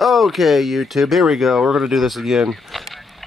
Okay, YouTube, here we go. We're going to do this again.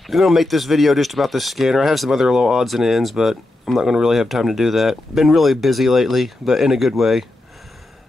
I'm going to make this video just about this scanner. I have some other little odds and ends, but I'm not going to really have time to do that. Been really busy lately, but in a good way.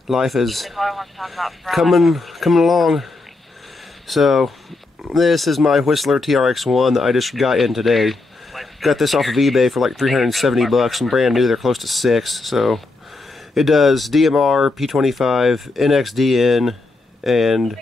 Life is coming coming along. So, this is my Whistler TRX-1 that I just got in today. Got this off of eBay for like 370 bucks and brand new. They're close to six. So, it does DMR, P25, NXDN, and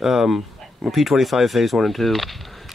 um, P25 phase 1 and 2.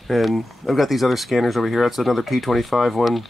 And I've got these other scanners over here. That's another P25 one.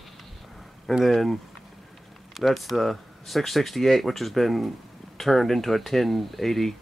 And then that's the 668, which has been turned into a 1080.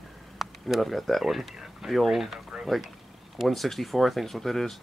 And then I've got that one. The old, like, 164, I think is what that is.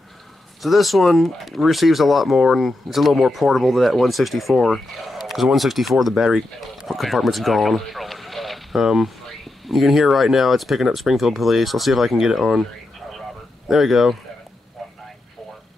So this one receives a lot more, and it's a little more portable than that 164. Because the 164, the battery compartment's gone. Um, you can hear right now it's picking up Springfield Police. I'll see if I can get it on. There we go.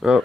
Oh,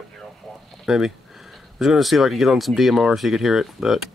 maybe. I was going to see if I could get on some DMR so you could hear it, but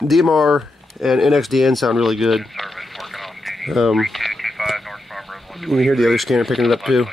DMR and NXDN sound really good. Um, you can hear the other scanner picking it up too.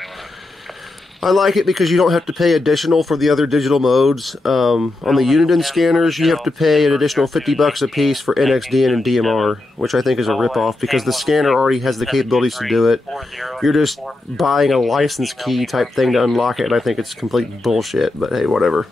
I like it because you don't have to pay additional for the other digital modes. Um, on the Uniden scanners, you have to pay an additional 50 bucks a piece for NXDN and DMR, which I think is a ripoff because the scanner already has the capabilities to do it. You're just buying a license key type thing to unlock it, and I think it's complete bullshit, but hey, whatever.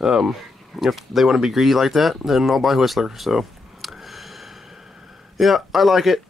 Um, if they want to be greedy like that, then I'll buy Whistler, so. Yeah, I like it.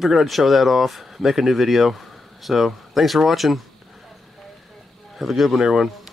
Figured I'd show that off, make a new video. So, thanks for watching. Have a good one, everyone.